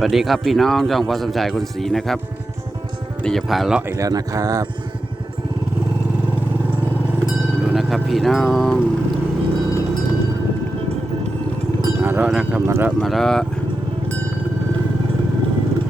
สวัสดีครับพี่น้องช่องพอสมชายคุณศรีนะครับเดี๋ยวจะพาเลาะอีกแล้วนะครับ ดูนะครับพี่น้องมาเลาะนะครับมาเลาะมาเลาะ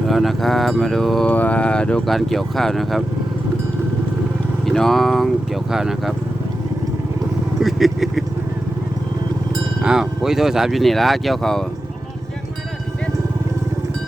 แล้วนะครับมาดูดูการเกี่ยวข้าวนะครับ พี่น้องเกี่ยวข้าวนะครับอ้าวคุยโทรศัพท์อยู่นี่ละเกี่ยวข้าว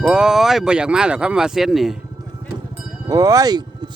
โอ้ยบ่อยากมาหรอกคำว่าเส้นนี่ โอ้ย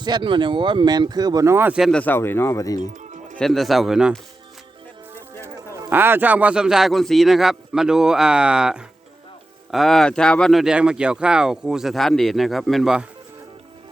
เส้นมันเนี่ยโอ้ยแมนคือบ่เนาะเส้นตะเศร้าเลยเนาะบัดนี้เส้นตะเศร้าเลยเนาะอ่าช่างพอสมชายคุณศรีนะครับ มาดูอ่าอ่าชาวบ้านโนแดงมาเกี่ยวข้าวครูสถานเดชนะครับแม่นบ่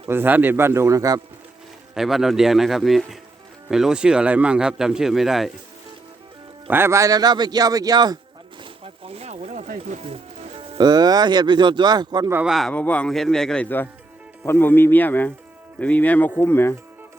ครูสถานเดชบ้านดงนะครับไอ้บ้านโนแดงนะครับนี่ไม่รู้ชื่ออะไรมั่งครับจำชื่อไม่ได้ ไปไปแล้วเราไปเกี่ยวไปเกี่ยวปัดกองเงาแล้วใส่ชุด ออเห็ดไปส่วนตัว คนบ้าบ้าบ่บ่เห็นไงก็ได้ตัว คนบ่มีเมียไหมไม่มีเมียมาคุ้มไหม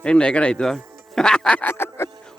เห็นไหนก็ได้ตัว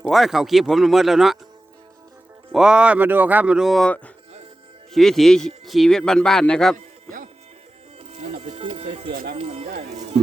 โอ้ยเขาคลิปผมหมดแล้วเนาะโอ้ยมาดูครับมาดูชีวิตีชีวิตบ้านๆนะครับ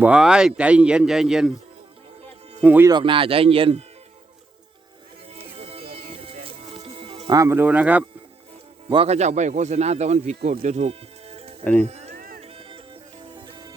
บอยใจเย็นใจเย็นหูยดอกนาใจเย็นมาดูนะครับ บอกเขาเจ้าใบโฆษณาแต่มันผิดกฎจะถูก อันนี้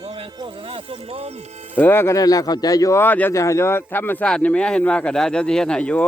บ่แม่นโฆษณาส้มลมเออก็ได้แหละเข้าใจอยู่เดี๋ยวจะให้เดี๋ยวธรรมศาสตร์นี่แม่เห็นว่าก็ได้เดี๋ยวจะเฮ็ดให้อยู่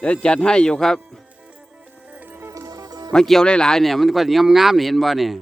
เดี๋ยวจัดให้อยู่ครับ มันเกี่ยวหลายๆเนี่ย มันก็งามๆนี่เห็นบ่เนี่ย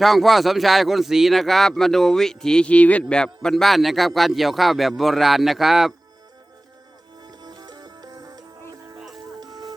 ช่องพ่อสมชายคนศรีนะครับ มาดูวิถีชีวิตแบบบ้านๆนะครับ การเกี่ยวข้าวแบบโบราณนะครับ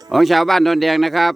ของชาวบ้านโดนแดงนะครับ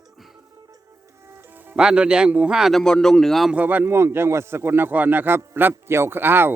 บ้านโดนแดงหมู่ห้าตำบลดงเหนืออำเภอบ้านม่วงจังหวัดสกลนครนะครับ รับเกี่ยวข้าว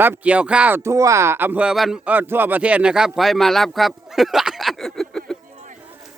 รับเกี่ยวข้าวทั่วอำเภอบ้านเออทั่วประเทศนะครับขอให้มารับครับ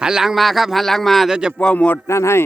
หันหลังมาครับ หันหลังมาเดี๋ยวจะโปรโมทนั่นให้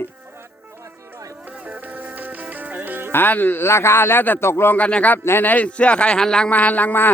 อันราคาแล้วแต่ตกลงกันนะครับไหนไหนเสื้อใครหันหลังมาหันหลังมา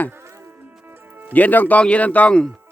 ยืนตรงตรงยืนตรงตรงๆ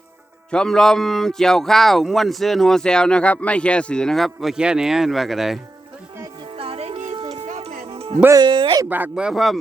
ชมรมเกี่ยวข้าวม้วนซื่นโฮเซลนะครับ ไม่แค่สื่อนะครับว่าแค่นี้เห็นว่าก็ได้สนใจติดต่อได้ที่ศูนย์เก้าแปดเบยบากเบอร์เพิ่ม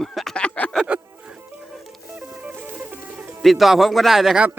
ติดต่อผมก็ได้นะครับ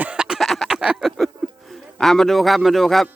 อ่ามาดูครับมาดูครับ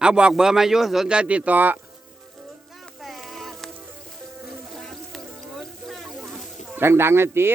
เอาบอกเบอร์มายุสนใจติดต่อ ศูนย์เก้าแปดหนึ่งสามศูนย์ห้าหนึ่งดังๆนะตี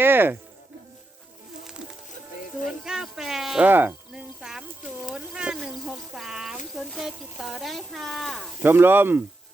ศูนย์เก้าแปดเออ หนึ่งสามศูนย์ห้าหนึ่งหกสามสนใจติดต่อได้ค่ะชมรม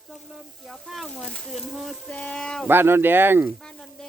ชมรมเกี่ยวข้าวเหมือนตื่นโฮเซลบ้านนนแดง บ้านนนแด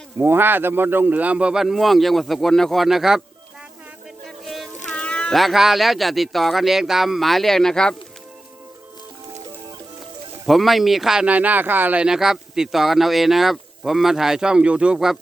ง หมู่ห้าตำบลดงเหนืออำเภอบ้านม่วงจังหวัดสกลนครนะครับ ราคาเป็นกันเองค่ะ ราคาแล้วจะติดต่อกันเองตามหมายเลขนะครับ ผมไม่มีค่านายหน้าค่าอะไรนะครับ ติดต่อกันเอาเองนะครับ ผมมาถ่ายช่อง YouTube ครับ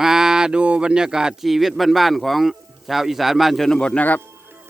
มาดูบรรยากาศชีวิตบ้านๆของชาวอีสานบ้านชนบทนะครับ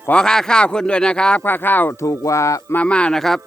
ขอค่าข้าวขึ้นด้วยนะครับ ค่าข้าวถูกกว่ามาม่านะครับ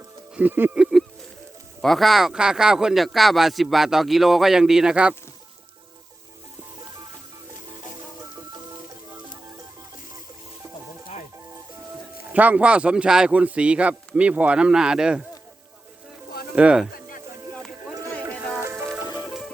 ขอข้าวค่าข้าวขึ้นจาก9บาท10บาทต่อกิโลก็ยังดีนะครับของคนไทยช่องพ่อสมชายคุณศรีครับ มีพ่อน้ำหนาเด้อเออ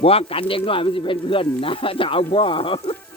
บอกกันเด็กน้อยมันจะเป็นเพื่อนนะจะเอาพ่อแ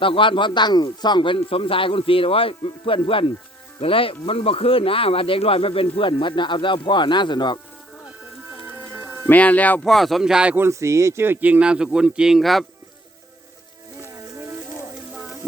ตะกอนพอตั้งซ่องเป็นสมชายคุณศรีไว้เพื่อนเพื่อนก็เลยมันบ่คืนนะว่าเด็กน้อยไม่เป็นเพื่อนหมดนะเอาแต่เอาพ่อนะสนอก แม่แล้วพ่อสมชายคุณศรีชื่อจริงนามสกุลจริงครับ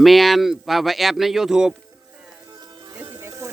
แมนปาไปแอปใน YouTube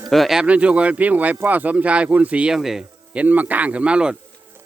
เออแอปนั้นช่วยพิมพ์ไว้พ่อสมชายคุณศรียังสิเห็นมันก้างขึ้นมาลด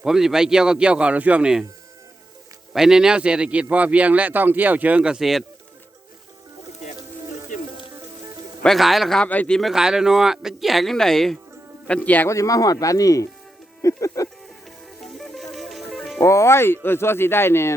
ผมสิไปเกี่ยวก็เกี่ยวเขาในช่วงนี้ ไปในแนวเศรษฐกิจพอเพียงและท่องเที่ยวเชิงเกษตร ไปขายแล้วครับ ไอติมไม่ขายแล้วเนาะไปแจกยังไงกันแจกว่าจะมาหอดปานนี้โอ้ย เออสัวสิได้เนี่ย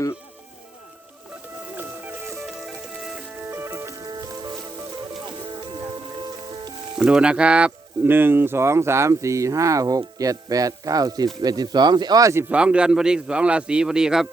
มาดูนะครับหนึ่งสองสามสี่ห้าหกเจ็ดแปดเก้าสิบเอ็ดสิบสองสิโอ้ยสิบสองเดือนพอดีสิบสองราศีพอดีครับ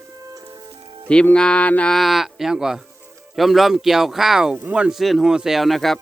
ทีมงานอ่ายังก่อนชมรมเกี่ยวข้าว ม่วนซื่นโฮเซลนะครับ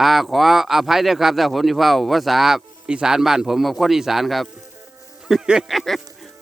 อ่าขออภัยด้วยครับแต่ผมที่เฝ้าภาษาอีสานบ้านผมผมคนอีสานครับ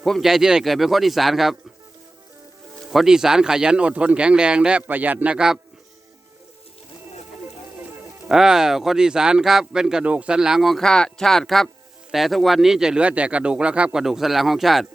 ภูมิใจที่ได้เกิดเป็นคนอีสานครับ คนอีสานขยันอดทนแข็งแรงและประหยัดนะครับเออคนอีสานครับเป็นกระดูกสันหลังของข้าชาติครับ แต่ทุกวันนี้จะเหลือแต่กระดูกแล้วครับกระดูกสันหลังของชาติ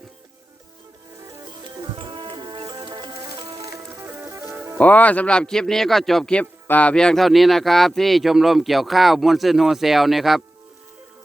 โอ้สำหรับคลิปนี้ก็จบคลิป เพียงเท่านี้นะครับ ที่ชมรมเกี่ยวข้าวมวลซื่นโฮเซลนะครับ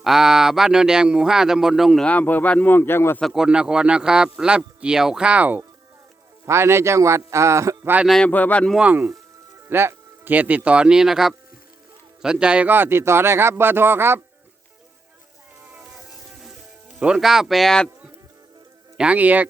อ่าบ้านโนนแดงหมู่ห้าตำบลดงเหนืออำเภอบ้านม่วงจังหวัดสกลนครนะครับ รับเกี่ยวข้าว ภายในจังหวัดอ่าภายในอำเภอบ้านม่วง และเขตติดต่อนี้นะครับ สนใจก็ติดต่อได้ครับ เบอร์โทรครับศูนย์เก้าแปดยังเอีก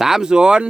สามศูนย์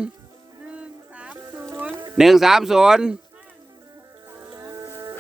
หนึ่งสามศูนย์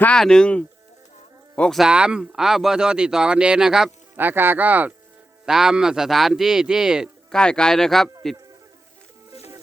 ห้าหนึ่งหกสามอ้าเบอร์โทรติดต่อกันเองนะครับ ราคาก็ตามสถานที่ที่ใกล้ไกลนะครับ ติด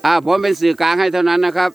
อ่าผมเป็นสื่อกลางให้เท่านั้นนะครับ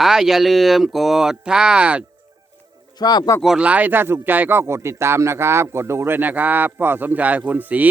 อ่าอย่าลืมกดถ้าชอบก็กดไลค์ถ้าถูกใจก็กดติดตามนะครับ กดดูด้วยนะครับ พ่อสมชายคุณศรี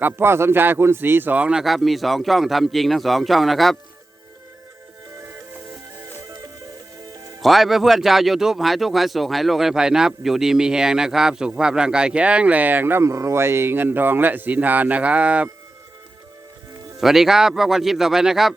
กับพ่อสมชายคุณศรีสองนะครับ มีสองช่องทำจริงทั้งสองช่องนะครับ ขอให้เพื่อนๆชาว YouTube หายทุกข์หายโศกหายโรคหายภัยนะครับ อยู่ดีมีแหงนะครับ สุขภาพร่างกายแข็งแรงร่ำรวยเงินทองและสินทานนะครับ สวัสดีครับพบกันคลิปต่อไปนะครับ